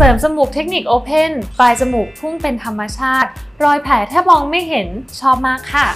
เสริมจมูกเทคนิคโอเพนปลายจมูกพุ่งเป็นธรรมชาติ รอยแผลแทบมองไม่เห็นชอบมากค่ะ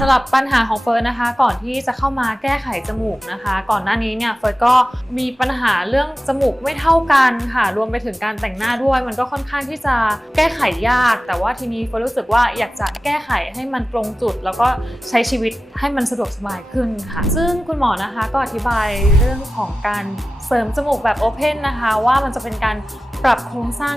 สำหรับปัญหาของเฟิร์สนะคะ ก่อนที่จะเข้ามาแก้ไขจมูกนะคะ ก่อนหน้านี้เนี่ยเฟิร์สก็มีปัญหาเรื่องจมูกไม่เท่ากันค่ะ รวมไปถึงการแต่งหน้าด้วย มันก็ค่อนข้างที่จะแก้ไขยาก แต่ว่าทีนี้เฟิร์สรู้สึกว่าอยากจะแก้ไขให้มันตรงจุด แล้วก็ใช้ชีวิตให้มันสะดวกสบายขึ้นค่ะ ซึ่งคุณหมอนะคะก็อธิบายเรื่องของการ เสริมจมูกแบบโอเพนนะคะ ว่ามันจะเป็นการปรับโครงสร้าง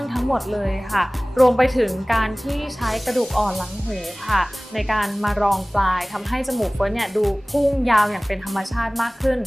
ทั้งหมดเลยค่ะ รวมไปถึงการที่ใช้กระดูกอ่อนหลังหูค่ะ ในการมารองปลายทำให้จมูกเฟิร์สเนี่ยดูพุ่งยาวอย่างเป็นธรรมชาติมากขึ้น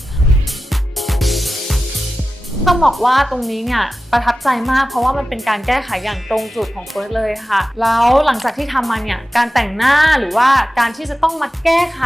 ต้องบอกว่าตรงนี้เนี่ยประทับใจมากเพราะว่ามันเป็นการแก้ไขอย่างตรงจุดของเฟิร์สเลยค่ะ แล้วหลังจากที่ทำมาเนี่ยการแต่งหน้าหรือว่าการที่จะต้องมาแก้ไข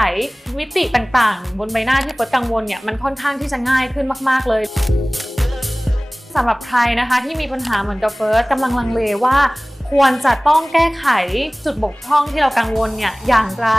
มิติต่างๆ บนใบหน้าที่เฟิร์สกังวลเนี่ยมันค่อนข้างที่จะง่ายขึ้นมาก ๆเลยสำหรับใครนะคะที่มีปัญหาเหมือนกับเฟิร์สกำลังลังเลว่า ควรจะต้องแก้ไขจุดบกพร่องที่เรากังวลเนี่ยอย่างไร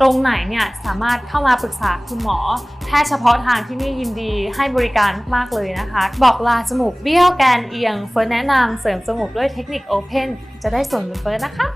ตรงไหนเนี่ยสามารถเข้ามาปรึกษาคุณหมอแพทย์เฉพาะทางที่นี่ยินดีให้บริการมากเลยนะคะ บอกลาจมูกเบี้ยวแกนเอียง เฟิร์นแนะนำเสริมจมูกด้วยเทคนิคโอเพนจะได้ส่วนลดเฟิร์นนะคะ